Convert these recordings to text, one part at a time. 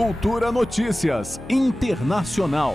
Cultura Notícias Internacional.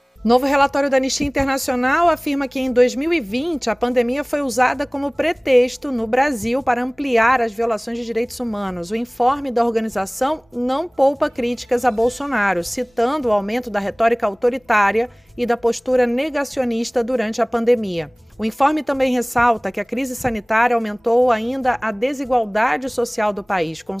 Novo relatório da Anistia Internacional afirma que em 2020 a pandemia foi usada como pretexto no Brasil para ampliar as violações de direitos humanos. O informe da organização não poupa críticas a Bolsonaro, citando o aumento da retórica autoritária e da postura negacionista durante a pandemia. O informe também ressalta que a crise sanitária aumentou ainda a desigualdade social do país, com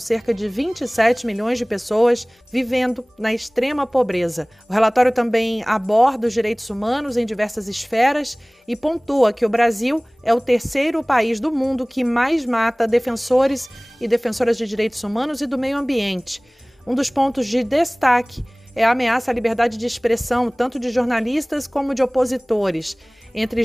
cerca de 27 milhões de pessoas vivendo na extrema pobreza. O relatório também aborda os direitos humanos em diversas esferas e pontua que o Brasil é o terceiro país do mundo que mais mata defensores e defensoras de direitos humanos e do meio ambiente. Um dos pontos de destaque é ameaça à liberdade de expressão, tanto de jornalistas como de opositores. Entre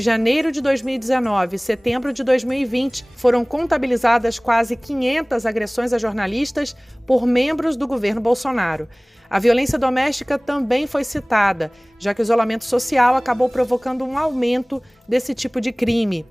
janeiro de 2019 e setembro de 2020, foram contabilizadas quase 500 agressões a jornalistas por membros do governo Bolsonaro. A violência doméstica também foi citada, já que o isolamento social acabou provocando um aumento desse tipo de crime.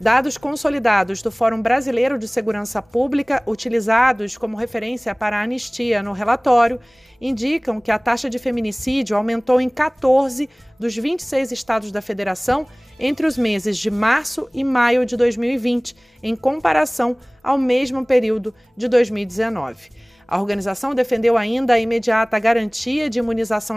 Dados consolidados do Fórum Brasileiro de Segurança Pública, utilizados como referência para a anistia no relatório, indicam que a taxa de feminicídio aumentou em 14 dos 26 estados da federação entre os meses de março e maio de 2020, em comparação ao mesmo período de 2019. A organização defendeu ainda a imediata garantia de imunização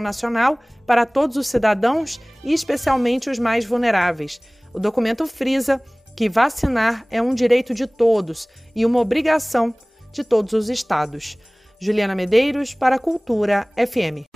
nacional para todos os cidadãos e especialmente os mais vulneráveis. O documento frisa que vacinar é um direito de todos e uma obrigação de todos os estados. Juliana Medeiros para Cultura FM.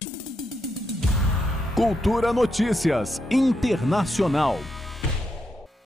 Cultura Notícias Internacional.